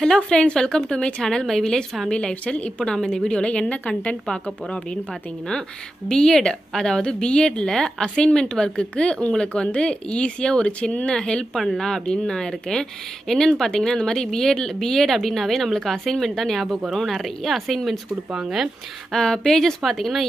Hello friends welcome to my channel my village family lifestyle இப்போ நம்ம இந்த வீடியோவில் என்ன கண்டென்ட் பார்க்க போகிறோம் அப்படின்னு பார்த்தீங்கன்னா பிஎட் அதாவது பிஎட்டில் அசைன்மெண்ட் ஒர்க்குக்கு உங்களுக்கு வந்து ஈஸியாக ஒரு சின்ன ஹெல்ப் பண்ணலாம் அப்படின்னு நான் இருக்கேன். என்னென்னு பார்த்தீங்கன்னா இந்த மாதிரி பிஎட் பிஎட் அப்படின்னாவே நம்மளுக்கு அசைன்மெண்ட் தான் ஞாபகம் வரும். நிறைய அசைன்மெண்ட்ஸ் கொடுப்பாங்க. பேஜஸ் பார்த்தீங்கன்னா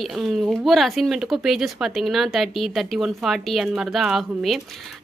ஒவ்வொரு அசைன்மெண்ட்டுக்கும் பேஜஸ் பார்த்தீங்கன்னா தேர்ட்டி தேர்ட்டி ஒன் ஃபார்ட்டி அந்த மாதிரி தான் ஆகுமே.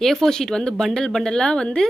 ஏ ஃபோர் ஷீட் வந்து பண்டல் பண்டலாக வந்து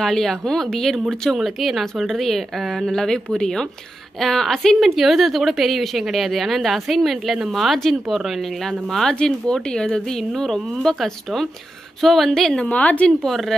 காலியாகும். பிஎட் முடிச்சவங்களுக்கு நான் நான் சொல்கிறது நல்லாவே புரியும். அசைன்மெண்ட் எழுதுறது கூட பெரிய விஷயம் கிடையாது. ஆனால் இந்த அசைன்மெண்ட்டில் இந்த மார்ஜின் போடுறோம் இல்லைங்களா? அந்த மார்ஜின் போட்டு எழுதுறது இன்னும் ரொம்ப கஷ்டம். ஸோ வந்து இந்த மார்ஜின் போடுற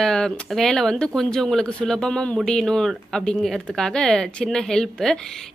வேலை வந்து கொஞ்சம் உங்களுக்கு சுலபமாக முடியணும் அப்படிங்கிறதுக்காக சின்ன ஹெல்ப்பு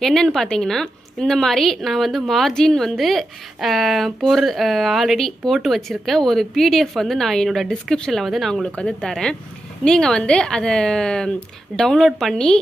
என்னன்னு பார்த்தீங்கன்னா இந்த மாதிரி நான் வந்து மார்ஜின் வந்து போர் ஆல்ரெடி போட்டு வச்சுருக்க ஒரு பிடிஎஃப் வந்து நான் என்னோட டிஸ்கிரிப்ஷனில் வந்து நான் உங்களுக்கு வந்து தரேன். நீங்கள் வந்து அதை டவுன்லோட் பண்ணி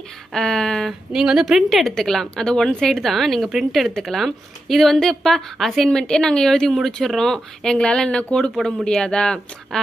நீங்கள் வந்து பிரிண்ட் எடுத்துக்கலாம். அது ஒன் சைடு தான் நீங்கள் பிரிண்ட் எடுத்துக்கலாம். இது வந்து இப்போ அசைன்மெண்ட்டே நாங்கள் எழுதி முடிச்சிடுறோம். எங்களால் என்ன கோடு போட முடியாதா?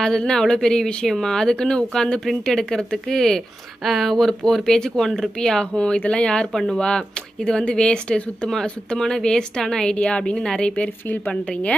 அது என்ன அவ்வளோ பெரிய விஷயமா? அதுக்குன்னு உட்காந்து பிரிண்ட் எடுக்கிறதுக்கு ஒரு ஒரு பேஜுக்கு ஒன் ருபி ஆகும். இதெல்லாம் யார் பண்ணுவா? இது வந்து வேஸ்ட்டு சுத்தமாக சுத்தமான வேஸ்ட்டான ஐடியா அப்படின்னு நிறைய பேர் ஃபீல் பண்ணுறீங்க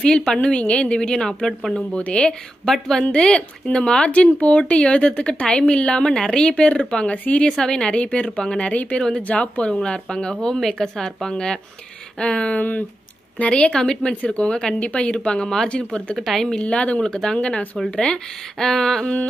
ஃபீல் பண்ணுவீங்க. இந்த வீடியோ நான் அப்லோட் பண்ணும்போதே. பட் வந்து இந்த மார்ஜின் போட்டு எழுதுறதுக்கு டைம் இல்லாமல் நிறைய பேர் இருப்பாங்க. சீரியஸாகவே நிறைய பேர் இருப்பாங்க. நிறைய பேர் வந்து ஜாப் போகிறவங்களா இருப்பாங்க. ஹோம் மேக்கர்ஸாக இருப்பாங்க நிறைய கமிட்மெண்ட்ஸ் இருக்கவங்க கண்டிப்பாக இருப்பாங்க. மார்ஜின் போகிறதுக்கு டைம் இல்லாதவங்களுக்கு தாங்க நான் சொல்கிறேன்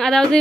அதாவது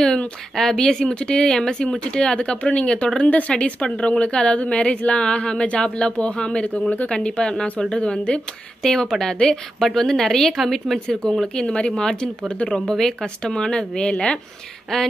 பிஎஸ்சி முடிச்சுட்டு எம்எஸ்சி முடிச்சுட்டு அதுக்கப்புறம் நீங்கள் தொடர்ந்து ஸ்டடீஸ் பண்ணுறவங்களுக்கு அதாவது மேரேஜ்லாம் ஆகாமல் ஜாப்லாம் போகாமல் இருக்கவங்களுக்கு கண்டிப்பாக நான் சொல்கிறது வந்து தேவைப்படாது. பட் வந்து நிறைய கமிட்மெண்ட்ஸ் இருக்கவங்களுக்கு இந்த மாதிரி மார்ஜின் போகிறது ரொம்பவே கஷ்டமான வேலை.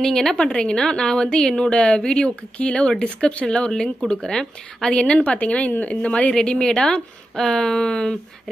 நீங்கள் என்ன பண்ணுறீங்கன்னா நான் வந்து என்னோட வீடியோவுக்கு கீழே ஒரு டிஸ்கிரிப்ஷனில் ஒரு லிங்க் கொடுக்குறேன். அது என்னன்னு பார்த்தீங்கன்னா இந்த இந்த மாதிரி ரெடிமேடாக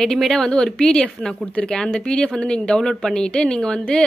ரெடிமேடாக வந்து ஒரு பிடிஎஃப் நான் கொடுத்துருக்கேன். அந்த பிடிஎஃப் வந்து நீங்கள் டவுன்லோட் பண்ணிவிட்டு நீங்கள் வந்து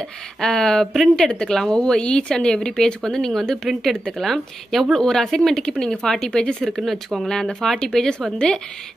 பிரிண்ட் எடுத்துக்கலாம். ஒவ்வொரு ஈச் அண்ட் எவ்ரி பேஜுக்கு வந்து நீங்கள் வந்து பிரிண்ட் எடுத்துக்கலாம். எவ்வளோ ஒரு அசைன்மெண்ட்டுக்கு இப்போ நீங்கள் ஃபார்ட்டி பேஜஸ் இருக்குன்னு வச்சுக்கோங்களேன். அந்த ஃபார்ட்டி பேஜஸ் வந்து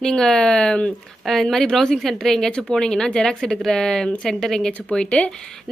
நீங்கள் இந்த மாதிரி ப்ரௌசிங் சென்டர் எங்கேயாச்சும் போனீங்கன்னா ஜெராக்ஸ் எடுக்கிற சென்டர் எங்கேயாச்சும் போயிட்டு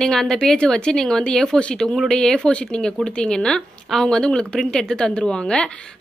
நீங்கள் அந்த பேஜை வச்சு நீங்கள் வந்து ஏ ஃபோர் ஷீட் உங்களுடைய ஏ ஃபோர் ஷீட் நீங்கள் கொடுத்தீங்கன்னா அவங்க வந்து உங்களுக்கு பிரிண்ட் எடுத்து தந்துடுவாங்க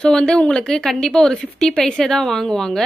ஸோ வந்து உங்களுக்கு கண்டிப்பாக ஒரு ஃபிஃப்டி பைசே தான் வாங்குவாங்க.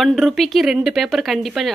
ஒன் ருபிக்கு ரெண்டு பேப்பர் கண்டிப்பாக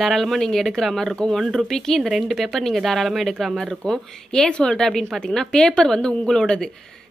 தாராளமாக நீங்கள் எடுக்கிற மாதிரி இருக்கும். ஒன் ருபிக்கு இந்த ரெண்டு பேப்பர் நீங்கள் தாராளமாக எடுக்கிற மாதிரி இருக்கும். ஏன் சொல்கிறேன் அப்படின்னு பார்த்தீங்கன்னா பேப்பர் வந்து உங்களோடது.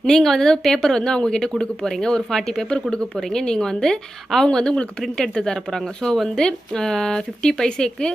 நீங்கள் வந்து பேப்பர் வந்து அவங்கக்கிட்ட கொடுக்க போகிறீங்க ஒரு ஃபார்ட்டி பேப்பர் கொடுக்க போகிறீங்க நீங்கள் வந்து அவங்க வந்து உங்களுக்கு பிரிண்ட் எடுத்து தர போகிறாங்க ஸோ வந்து ஃபிஃப்டி பைசேக்கு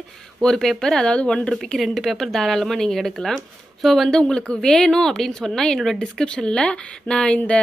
ஒரு பேப்பர் அதாவது ஒன் ருபிக்கு ரெண்டு பேப்பர் தாராளமாக நீங்கள் எடுக்கலாம். ஸோ வந்து உங்களுக்கு வேணும் அப்படின்னு சொன்னால் என்னோட டிஸ்கிரிப்ஷனில் நான் இந்த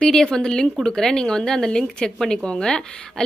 பிடிஎஃப் வந்து லிங்க் கொடுக்குறேன். நீங்கள் வந்து அந்த லிங்க் செக் பண்ணிக்கோங்க.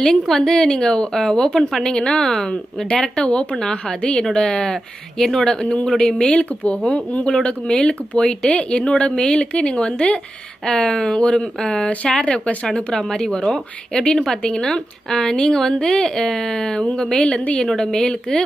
லிங்க் வந்து நீங்கள் ஓப்பன் பண்ணிங்கன்னா டைரெக்டாக ஓப்பன் ஆகாது. என்னோட என்னோட உங்களுடைய மெயிலுக்கு போகும். உங்களோட மெயிலுக்கு போயிட்டு என்னோட மெயிலுக்கு நீங்கள் வந்து ஒரு ஷேர் ரெக்வஸ்ட் அனுப்புகிற மாதிரி வரும். எப்படின்னு பார்த்தீங்கன்னா நீங்கள் வந்து உங்கள் மெயிலேருந்து என்னோட மெயிலுக்கு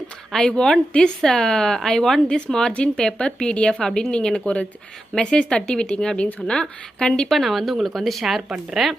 I want this I want this margin paper PDF அப்படின்னு நீங்கள் எனக்கு ஒரு மெசேஜ் தட்டி விட்டீங்க அப்படின்னு சொன்னால் கண்டிப்பாக நான் வந்து உங்களுக்கு வந்து ஷேர் பண்ணுறேன்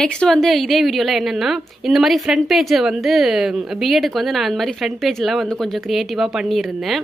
நெக்ஸ்ட் வந்து இதே வீடியோவில் என்னென்னா இந்த மாதிரி ஃப்ரண்ட் பேஜை வந்து பிஎடுக்கு வந்து நான் இந்த மாதிரி ஃப்ரண்ட் பேஜ்லாம் வந்து கொஞ்சம் க்ரியேட்டிவாக பண்ணியிருந்தேன்.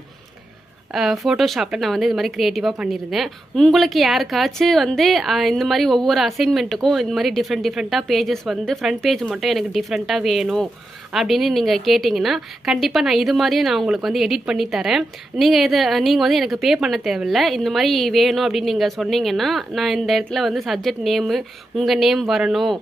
ஃபோட்டோஷாப்பில் நான் வந்து இது மாதிரி க்ரியேட்டிவாக பண்ணியிருந்தேன். உங்களுக்கு யாருக்காச்சும் வந்து இந்த மாதிரி ஒவ்வொரு அசைன்மெண்ட்டுக்கும் இந்த மாதிரி டிஃப்ரெண்ட் டிஃப்ரெண்ட்டாக பேஜஸ் வந்து ஃப்ரண்ட் பேஜ் மட்டும் எனக்கு டிஃப்ரெண்ட்டாக வேணும் அப்படின்னு நீங்கள் கேட்டிங்கன்னா கண்டிப்பாக நான் இது மாதிரியும் நான் உங்களுக்கு வந்து எடிட் பண்ணி தரேன். நீங்கள் இதை நீங்கள் வந்து எனக்கு பே பண்ண தேவையில்ல. இந்த மாதிரி வேணும் அப்படின்னு நீங்கள் சொன்னீங்கன்னா நான் இந்த இடத்துல வந்து சப்ஜெக்ட் நேமு உங்கள் நேம் வரணும்.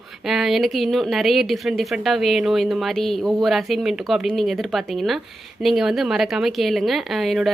எனக்கு இன்னும் நிறைய டிஃப்ரெண்ட் டிஃப்ரெண்ட்டாக வேணும் இந்த மாதிரி ஒவ்வொரு அசைன்மெண்ட்டுக்கும் அப்படின்னு நீங்கள் எதிர்பார்த்தீங்கன்னா நீங்கள் வந்து மறக்காமல் கேளுங்க. என்னோடய என்னோட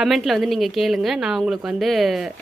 கமெண்ட்டில் வந்து நீங்கள் கேளுங்க. நான் உங்களுக்கு வந்து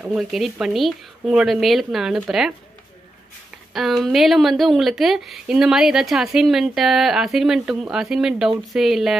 உங்களுக்கு எடிட் பண்ணி உங்களோட மெயிலுக்கு நான் அனுப்புகிறேன் மேலும் வந்து உங்களுக்கு இந்த மாதிரி ஏதாச்சும் அசைன்மெண்ட்டு அசைன்மெண்ட் அசைன்மெண்ட் டவுட்ஸு இல்லை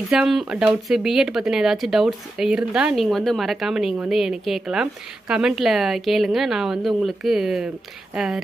எக்ஸாம் டவுட்ஸு பிஎட் பற்றின ஏதாச்சும் டவுட்ஸ் இருந்தால் நீங்கள் வந்து மறக்காமல் நீங்கள் வந்து எனக்கு கேட்கலாம். கமெண்ட்டில் கேளுங்க. நான் வந்து உங்களுக்கு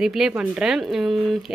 ரிப்ளை பண்ணுறேன்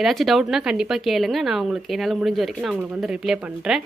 ஏதாச்சும் டவுட்னா கண்டிப்பாக கேளுங்க. நான் உங்களுக்கு என்னால் முடிஞ்ச வரைக்கும் நான் உங்களுக்கு வந்து ரிப்ளை பண்ணுறேன்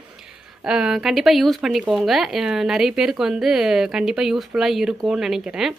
கண்டிப்பாக யூஸ் பண்ணிக்கோங்க. நிறைய பேருக்கு வந்து கண்டிப்பாக யூஸ்ஃபுல்லாக இருக்கும்னு நினைக்கிறேன்.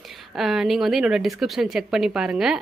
நீங்கள் வந்து என்னோடய டிஸ்கிரிப்ஷன் செக் பண்ணி பாருங்கள்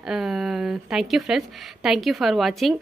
தேங்க்யூ ஃப்ரெண்ட்ஸ் தேங்க்யூ ஃபார் வாட்சிங்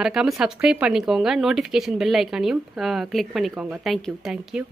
மறக்காமல் சப்ஸ்கிரைப் பண்ணிக்கோங்க. நோட்டிஃபிகேஷன் பெல் ஐக்கானையும் கிளிக் பண்ணிக்கோங்க. Thank you thank you